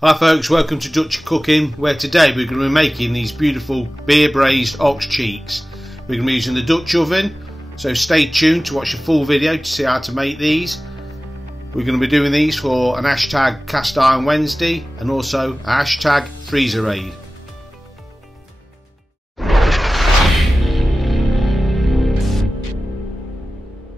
Hi folks, welcome to Dutchy Cooking where today we're going to be making these beautiful beer braised ox cheeks. We're going to be using the Dutch oven, so stay tuned to watch the full video to see how to make these. We're going to be doing these for an hashtag cast iron Wednesday and also a hashtag freezer raid.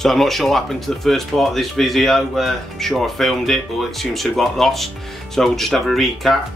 So I'm not sure what happened to the first part of this video. Uh, I'm sure I filmed it, but it seems to have got lost. So we'll just have a recap.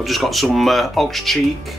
I've just got some uh, ox cheek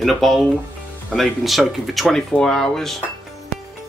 in a bowl, and they've been soaking for 24 hours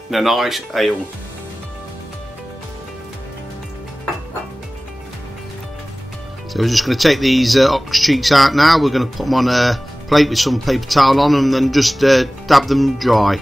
in a nice ale. So we're just going to take these uh, ox cheeks out now. We're going to put them on a plate with some paper towel on them, and then just uh, dab them dry.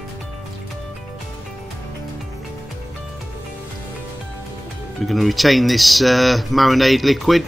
We're going to retain this uh, marinade liquid.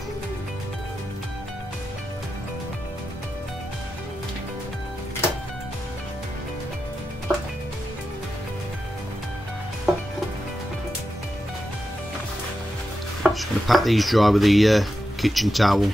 Just going to pat these dry with the uh, kitchen towel.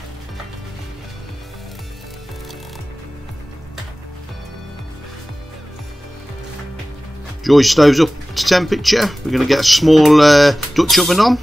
Joy stoves up to temperature. We're going to get a small uh, Dutch oven on,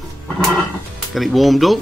get it warmed up.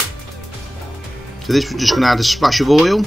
To this we're just going to add a splash of oil.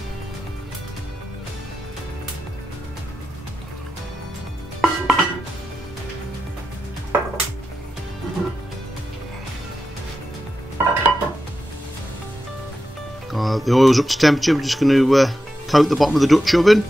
Uh, the oil's up to temperature, we're just going to uh, coat the bottom of the Dutch oven.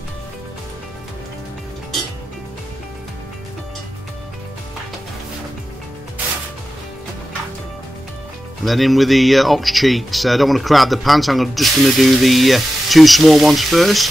And then in with the uh, ox cheeks. I don't want to crowd the pants. I'm just going to do the uh, two small ones first.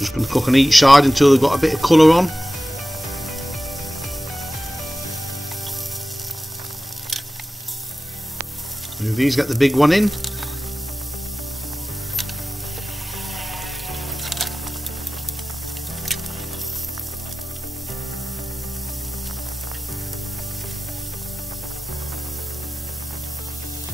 Just going to cook on each side until they've got a bit of colour on. Move these, get the big one in.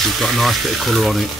Has got a nice bit of colour on it.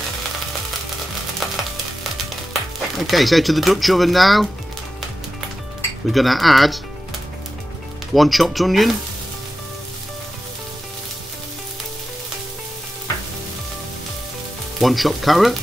Okay, so to the Dutch oven now, we're going to add one chopped onion, one chopped carrot,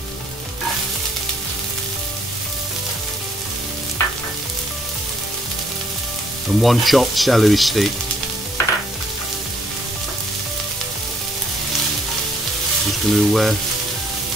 and one chopped celery stick. Just going to uh,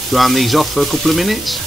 brown these off for a couple of minutes.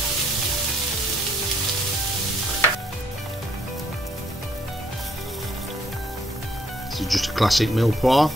This is just a classic mirepoix.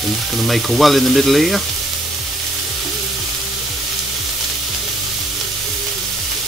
I'm just going to make a well in the middle here.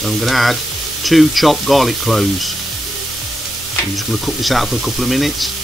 I'm going to add two chopped garlic cloves. I'm just going to cook this out for a couple of minutes.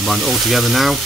Combine it all together now.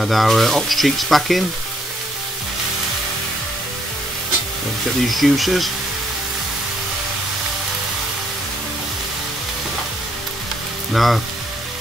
Add our uh, ox cheeks back in. Let's get these juices. Now,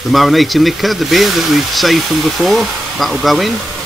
the marinating liquor, the beer that we've saved from before, that will go in.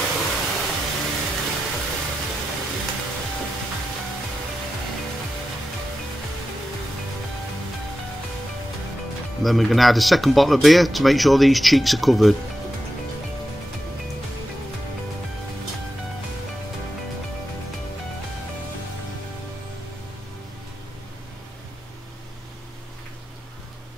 And then we're going to add a second bottle of beer to make sure these cheeks are covered.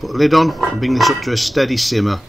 Put a lid on and bring this up to a steady simmer.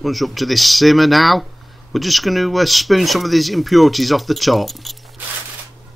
Once up to this simmer now, we're just going to uh, spoon some of these impurities off the top.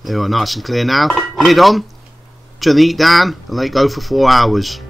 They are nice and clear now. Lid on, turn the heat down and let it go for four hours.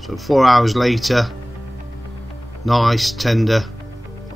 So four hours later, nice tender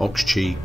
ox cheek.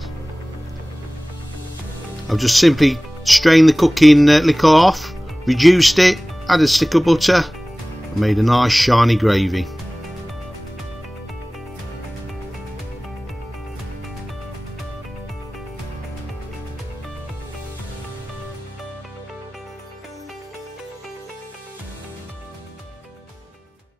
I've just simply strained the cooking uh, liquor off, reduced it, added a stick of butter and made a nice shiny gravy.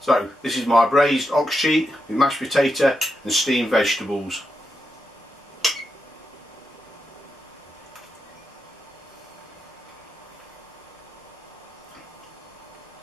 So this is my braised ox cheek with mashed potato and steamed vegetables.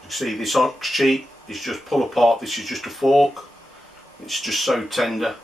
You see this ox cheek is just pull apart, this is just a fork, it's just so tender.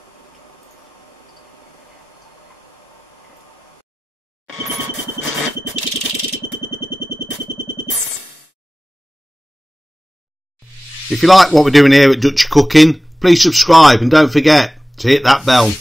If you like what we're doing here at Dutchy Cooking, please subscribe and don't forget to hit that bell.